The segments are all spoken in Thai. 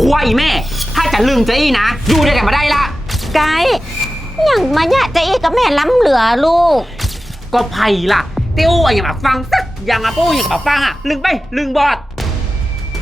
ควายแม่ ถ้าจะลึงจะอี้นะอยู่ด้วยกันมาได้ละไกด์อย่างมาเนี่ยจะอีกับแม่ล้ำเหลือลูก ก็ไผ่ล่ะเตี้ยวอะอย่างมาฟังสักอย่างมาปู้อย่างมาฟังอะ ลึงไปลึงบอด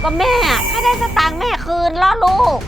ก็แม่ถ้าได้สตางค์แม่คืนแล้วลูก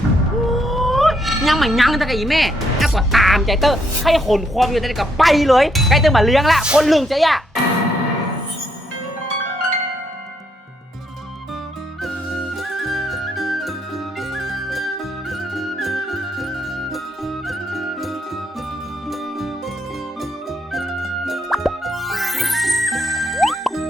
ยังมันยังจะกับอีแม่ถ้ากว่าตามใจเตอร์ให้คนความอยู่ได้กับไปเลยใกล้เตอร์มาเลี้ยงละคนลึงจะย่ะ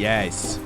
Yes.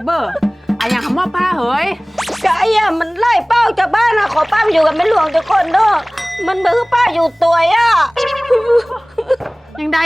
เขียเบอร์อะอย่างคำว่าป้าเฮ้ยไก่อะมันไล่เป้าจากบ้านอะขอป้าไปอยู่กับแม่หลวงทุกคนเด้อมันมือป้าอยู่ตัวอะยังได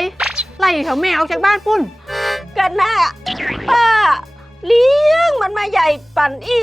ไล่แถวแม่ออกจากบ้านปุ้นกันน่ะป้า เลี้ยงมันมาใหญ่ปั่นอี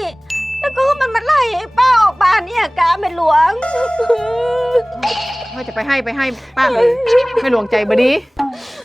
แล้วก็มันมาไล่ป้าออกบ้านเนี่ยกาแม่หลวงเฮ้ยจะไปให้ไปให้ป้าเลยไม่หลวงใจบดี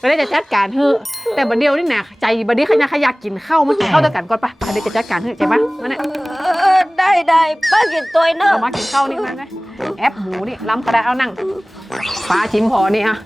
ก็ได้จะจัดการเฮ้อะแต่บัดเดียวนี่นะใจบดีขยันขยากกินข้าวมันกินข้าวด้วยกันก่อนปะป้าเดี๋ยวจะจัดการเฮ้อะใจปะมาเนี่ยเออได้ได้ป้ากินตัวเนอะเอามากินข้าวนี่มานะแอปหมูนี่ล้ำกระดาษเอานั่งปลาชิมพอนี่อะ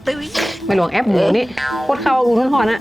ไม่หลวงแอปหมูนี่โคตรเข้าอุ่นหอนๆอะ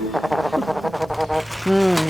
อืม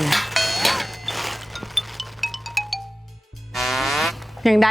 อย่างใด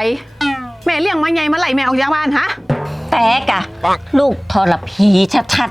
แม่เลี้ยงมาใหญ่มาไหลแม่ออกจากบ้านฮะ แตกอะลูกทรพีชัด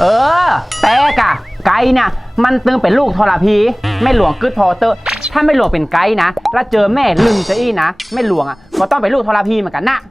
เออ แต่กะ ไกด์นะมันตึงเป็นลูกทรพีไม่หลวงกึดพอเตอร์ ถ้าไม่หลวงเป็นไกด์นะแล้วเจอแม่ลึงจะอี้นะไม่หลวงอะก็ต้องเป็นลูกทรพีเหมือนกันนะๆ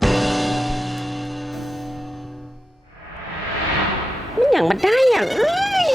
มันอย่างมันได้อย่างเอ้ย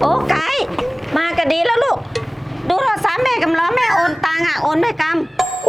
โอ้ไก่มาก็ดีแล้ว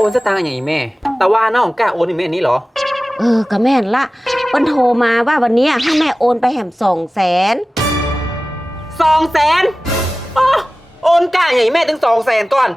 อนสตางค์อย่างนี้แม่ แต่ว่าน้องกล้าโอนอย่างแม่นี้เหรอ เออก็แม่นละเปิ้นโทรมาว่าวันนี้ให้แม่โอนไปแหมสองแสนสองแสนโอนกล้าอย่างนี้แม่ถึงสองแสนก่อน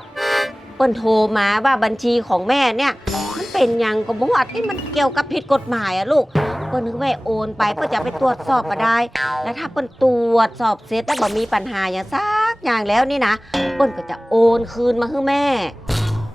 เปิ้นโทรมาว่าบัญชีของแม่เนี่ยมันเป็นหยังก็บอกว่าที่มันเกี่ยวกับผิดกฎหมายอะลูกเปิ้นนึกแม่โอนไปเปิ้นจะไปตรวจสอบมาได้ แล้วถ้าเปิ้นตรวจสอบเสร็จแล้วบ่มีปัญหาอย่างซักอย่างแล้วนี่นะเปิ้นก็จะโอนคืนมาให้แม่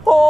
โอ้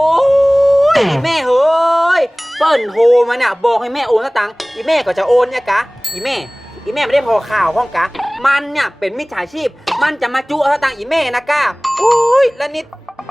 ยอีแม่เฮ้ยเปิ้ลโทรมาเนี่ยบอกให้แม่โอนสตังค์อีแม่ก็จะโอนเนี่ยกะอีแม่ อีแม่ไม่ได้พอข่าวห้องกะ มันเนี่ยเป็นมิจฉาชีพ มันจะมาจุเอาสตังค์อีแม่นะกะโอ้ยแล้วนิด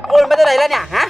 โอนไปเท่าไหร่แล้วเนี่ยฮะ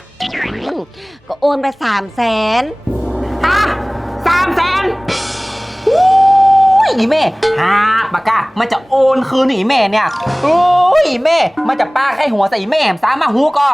อืมก็โอนไปสามแสนฮะสามแสนอุ้ยอีแม่ฮาปากกามันจะโอนคืนอีแม่เนี่ยโอ้ยอีแม่ มันจะป้าไข้หัวใส่อีแม่แหมสามมาหูก็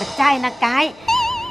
นี่บัใจนะไกด์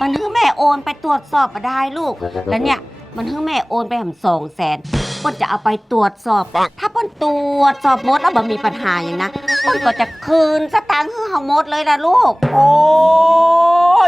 มันให้แม่โอนไปตรวจสอบมาได้ลูก แล้วเนี่ยมันให้แม่โอนไปหำสองแสนเปิ้นจะเอาไปตรวจสอบ ถ้าเปิ้นตรวจสอบหมดแล้วบ่มีปัญหาอย่างนะเปิ้นก็จะคืนสตางค์ให้เฮาหมดเลยนะลูก โอ้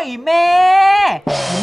ยแม่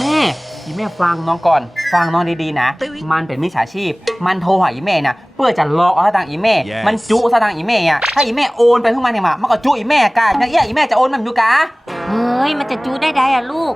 แม่อีแม่ฟังน้องก่อน ฟังน้องดีๆนะ มันเป็นมิจฉาชีพ มันโทรหาอีแม่นะเพื่อจะหลอกเอาสตางค์อีแม่ Yes มันจุสตางค์อีแม่อะถ้าอีแม่โอนไปขึ้นมาเนี่ยมามันก็จุอีแม่กะอย่างเอี้ยอีแม่จะโอนมันอยู่กะ เฮ้ย มันจะจูได้ไดอะลูก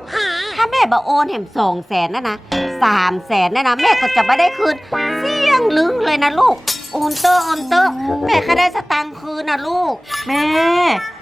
ถ้าแม่บาโอนเห็มสองแสนนะนะสามแสนนะนะ แม่ก็จะไม่ได้คืนเสี่ยงลึงเลยนะลูก โอนเตอร์โอนเตอร์ แม่แค่ได้สตางค์คืนนะลูก แม่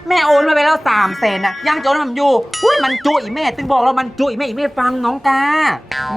แม่โอนมาไปแล้วสามแสนนะยังจะโอนมันอยู่อุ้ยมันจุอีแม่ตึงบอกแล้วมันจุอีแม่อีแม่ฟังน้องกา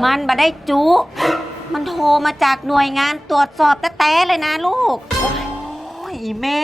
มันมาได้จุ มันโทรมาจากหน่วยงานตรวจสอบแต้ๆเลยนะลูก โอ้ยอีแม่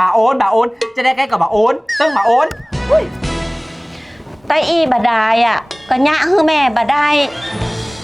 บาโอนบาโอน จะได้ใกล้กับบาโอนตึ้งบาโอน ไตอีบาดายอะก็ยะฮือแม่บาได้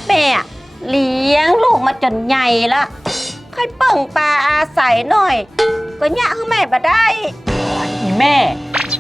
แม่อะเลี้ยงลูกมาจนใหญ่ละค่อยเปิ่งปลาอาศัยหน่อย ก็ยะฮือแม่บาได้อีแม่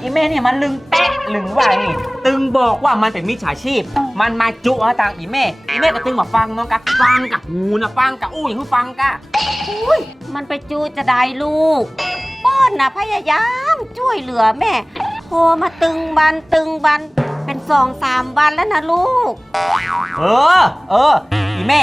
อีแม่เนี่ยมันลึงแป๊ะลึงไหวตึงบอกว่ามันเป็นมิจฉาชีพ มันมาจุเอาตังค์อีแม่ อีแม่ก็ตึงมาฟังน้องกะฟังกับหูนะฟังกับอู้อย่างคือฟังกะมันไปจูจะได้ลูกป้อนนะพยายามช่วยเหลือแม่โทรมาตึงวันตึงวัน เป็นสองสามวันแล้วนะลูก เออ เออ อีแม่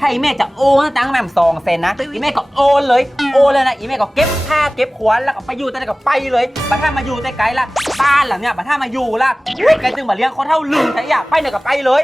ถ้าอีแม่จะโอนตังค์แม่มสองเซนนะ อีแม่ก็โอนเลย โอนเลยนะ อีแม่ก็เก็บผ้าเก็บขวานแล้วก็ไปอยู่แต่ไหนก็ไปเลยบัดถ้ามาอยู่แต่ไกลละบ้านหลังเนี่ยบัดถ้ามาอยู่ละอุ้ยไกลตึงมาเลี้ยงเขาเท่าลึงแต่อยากไปไหนก็ไปเลย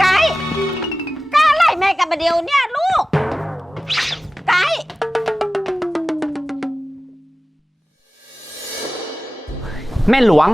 ไก่กล้าไล่แม่กันมาเดียวเนี่ยลูก ไก่แม่หลวง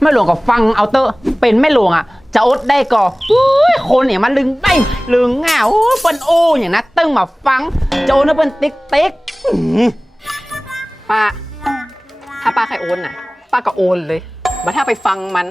แม่หลวงก็ฟังเอาเตอะเป็นแม่หลวงอะ จะอดได้ก็อุ้ยคนเนี่ยมันลึงไปลึงอะโอ้เปิ้นโอ้อย่างนะตึ้งมาฟังโจนะเปิ้นติ๊กติ๊กป้าถ้าป้าใครโอนน่ะ ป้าก็โอนเลยบัดถ้าไปฟังมัน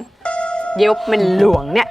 เดี๋ยวมันหลวงเนี่ย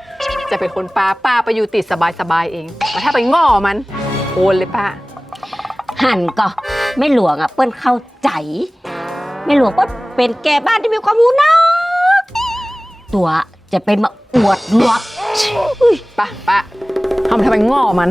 จะเป็นคนป้าป้าไปอยู่ติดสบายๆเองบัดถ้าไปง้อมัน โอนเลยป้า หันก็ไม่หลวงอะเปิ้นเข้าใจ ไม่หลวงเปิ้นเป็นแก่บ้านที่มีความรู้นัก ตัวจะเป็นมาอวดรวบป้าป้าทำทำไมง้อมัน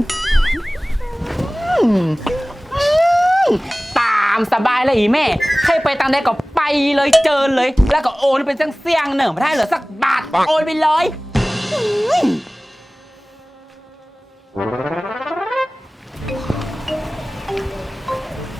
ตามสบายเลยอีแม่ ใครไปตังใดก็ไปเลยเจอเลย แล้วก็โอนเป็นเสี่ยงๆเหนึ่งไม่ได้เหลือสักบาท โอนไปเลย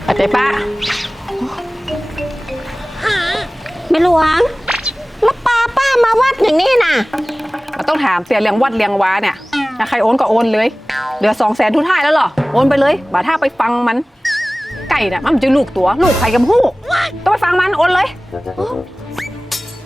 เข้าใจป้าไม่หลวงแล้วป้าป้า มาวัดอย่างนี้น่ะเราต้องถามเสียเลี้ยงวัดเลี้ยงว้าเนี่ยถ้าใครโอนก็โอนเลย เหลือสองแสนทุนท้ายแล้วเหรอ โอนไปเลยบาถ้าไปฟังมัน ไก่น่ะมันจะลูกตัว ลูกใครกับหู้ ต้องไปฟังมันโอนเลย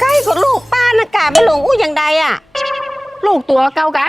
ใกล้กับลูกป้านะกะไม่หลวงอู้อย่างใดอะ ลูกตัวเก่ากะ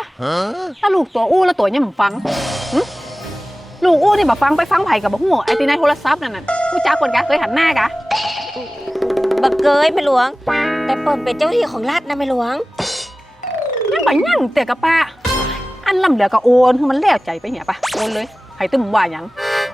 ถ้าลูกตัวอู้แล้วตัวเนี่ยมันฟังหึลูกอู้นี่แบบฟังไปฟังไผ่กับบ่หู้ไอ้ที่ในโทรศัพท์นั่นน่ะผู้จ้าคนกะเคยหันหน้ากะ บักเกยไม่หลวง แต่เปิ่นเป็นเจ้าที่ของรัฐนะไม่หลวง ยังไปยั่งเตะกับป้า อันลำเหลือก็โอนคือมันแล้วใจไปเนี่ยปะโอนเลยไผ่ตึมว่าหยัง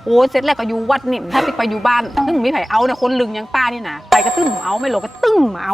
โอนเสร็จแล้วก็อยู่วัดนี่ถ้าไปไปอยู่บ้านตึ้งมีไผ่เอาเนี่ยคนลึงอยังป้านี่นะไปก็ตึ้มเอาไม่โหลก็ตึ้มเอา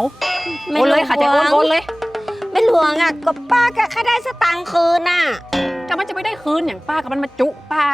โอนเลยค่ะจะโอนโอนเลยไม่หลวงอะก็ป้าก็แค่ได้สตังค์คืนน่ะ ก็มันจะไม่ได้คืนอย่างป้ากับมันมาจุป้า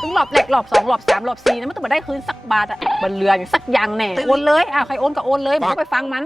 ถึงรอบแรกรอบสองรอบสามรอบสี่นะมันต้องมาได้คืนสักบาทอะบนเรืออย่างสักอย่างแน่โอนเลยอ้าวใครโอนก็โอนเลยมันก็ไปฟังมัน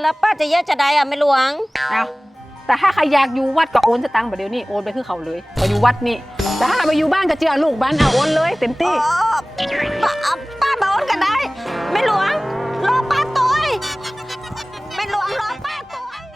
แล้วป้าจะเยอะจะได้อะไม่หลวงอ้าวแต่ถ้าใครอยากอยู่วัดก็โอนสตังค์แบบเดียวนี่โอนไปคือเขาเลยมาอยู่วัดนี่แต่ถ้ามาอยู่บ้านก็เจอลูกบ้านเอาโอนเลยเต็มที่อ๋อป้าเอาป้ามาโอนกันได้ไม่หลวงรอป้าตัวเองไม่หลวงรอป้าตัวเอง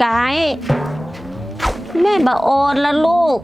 ไกด์ แม่บาโอนแล้วลูก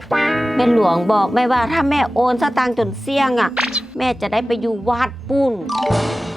แม่หลวงบอกแม่ว่าถ้าแม่โอนสตางค์จนเสี่ยงอะ แม่จะได้ไปอยู่วัดปุ้น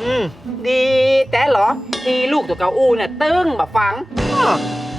อืม ดีแต่เหรอ ดีลูกตัวเกาอู้เนี่ยตึ้งมาฟังอ้อ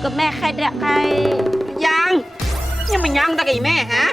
ก็แม่ใครเดียใครยังยังไม่ยังตะกี้แม่ฮะ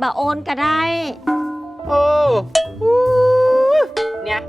บาโอนก็ได้ โอ้อู้เนี่ย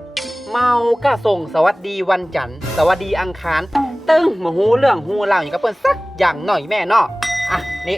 เมาก็ส่งสวัสดีวันจันทร์ สวัสดีอังคาร ตึ้งมาหูเรื่องหูเล่าอย่างกับเปิ้นสักอย่างหน่อยแม่เนาะ อะนี่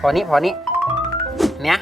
พอนี้พอนี้เนี่ย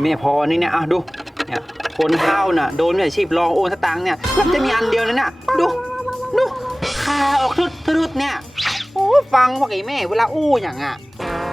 แม่พอนี่เนี่ยอะดูเนี่ยคนเข้าน่ะโดนเนี่ยชีพลองโอนสตางค์เนี่ยแล้วจะมีอันเดียวเลยเนี่ยดูดูคาออกทุดทุดเนี่ยโอ้ฟังพวกไอ้แม่ เวลาอู้อย่างอะ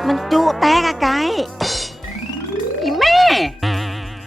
มันจุแตกอะไกด์อีแม่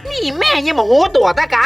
นี่อีแม่ยังมาโหตัวตะกะ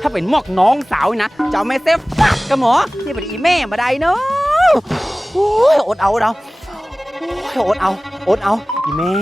ถ้าเป็นหมอกน้องสาวนะจะเอาแม่เซฟปักกันหมอนี่เป็นอีแม่มาได้เนาะโอ้ยอดเอาเราโอ้ยอดเอาอดเอา อีแม่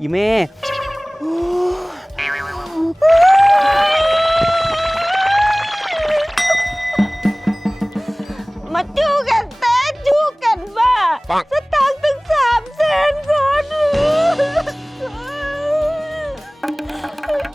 อีแม่ บ้าสตางค์ถึงสามแสนคน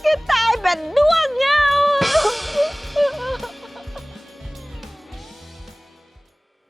แกตายแบบด้วงเงา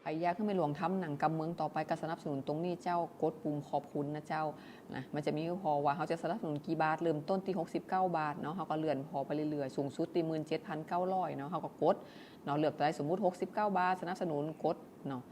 ใครอยาขึ้นไปหลวงทำหนังกำเมืองต่อไปก็สนับสนุนตรงนี้เจ้ากดปุ่มขอบคุณนะเจ้านะมันจะมีพอว่าเขาจะสนับสนุนกี่บาทเริ่มต้นที่69 บาทเนาะเขาก็เลื่อนพอไปเรื่อยๆสูงสุดตีหมื่นเจ็ดพันเก้าร้อยเนาะเขาก็กดเนาะเลือกได้สมมุติ 69 บาท สนับสนุนกดเนาะ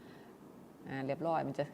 อ่าเรียบร้อยมันจะ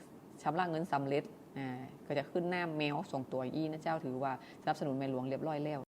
ชำระเงินสำเร็จอ่าก็จะขึ้นหน้าแมวส่งตัวอีนะเจ้าถือว่าสนับสนุนแม่หลวงเรียบร้อยแล้ว